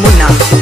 Muna.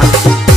Enough.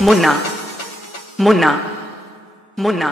Muna, Muna, Muna,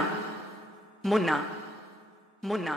Muna, Muna,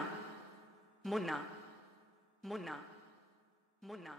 Muna, Muna, Muna,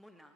Muna.